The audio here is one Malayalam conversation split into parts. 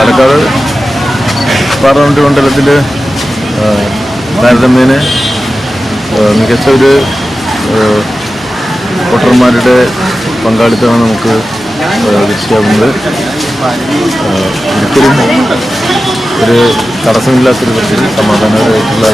പാലക്കാട് പാർലമെന്റ് മണ്ഡലത്തിൽ താരതമ്യേന മികച്ച ഒരു വോട്ടർമാരുടെ പങ്കാളിത്തമാണ് നമുക്ക് ആ, ഒരിക്കലും ഒരു തടസ്സമില്ലാത്തൊരു സമാധാനപരമായിട്ടുള്ള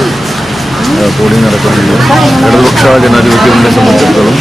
പോളിംഗ് നടക്കുന്നുണ്ട് ഇടതുപക്ഷ ജനാധിപത്യങ്ങളെ സംബന്ധിച്ചിടത്തോളം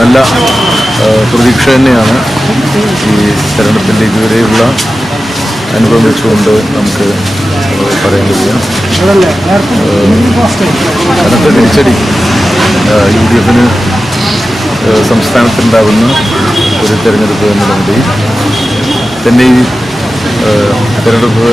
നല്ല പ്രതീക്ഷ തന്നെയാണ് ഈ തെരഞ്ഞെടുപ്പിന്റെ ഇതുവരെയുള്ള അനുഭവം വെച്ചുകൊണ്ട് നമുക്ക് പറയേണ്ടി കനത്ത തിരിച്ചടി യു ഡി എഫിന് സംസ്ഥാനത്തുണ്ടാകുന്ന ഒരു തിരഞ്ഞെടുപ്പ് എന്നുള്ള നിലയിൽ തന്നെ ഈ തിരഞ്ഞെടുപ്പ്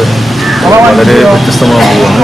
വളരെ വ്യത്യസ്തമാകുകയാണ്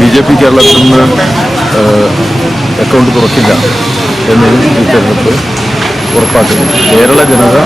ബി ജെ പി കേരളത്തിൽ നിന്ന് അക്കൗണ്ട് തുറക്കില്ല എന്നതും ഈ തെരഞ്ഞെടുപ്പ് ഉറപ്പാക്കുന്നു. കേരള ജനത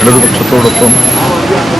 ഇടതുപക്ഷത്തോടൊപ്പം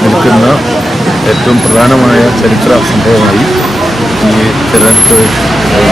നിൽക്കുന്ന ഏറ്റവും പ്രധാനമായ ചരിത്ര സംഭവമായി ഈ തിരഞ്ഞെടുപ്പ്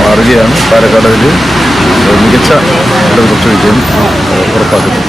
മാറുകയാണ്. പാലക്കാടിൽ മികച്ച ഇടതുപക്ഷ വിജയം ഉറപ്പാക്കുന്നു.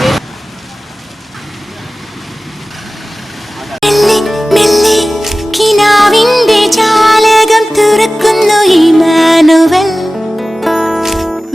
തുറക്കുന്നു ഇമാനുവൽ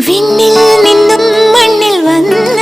വിണ്ണിൽ നിന്നും മണ്ണിൽ വന്ന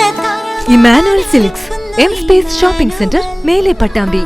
Emmanuel Silks M Space shopping centre Mele Pattambi.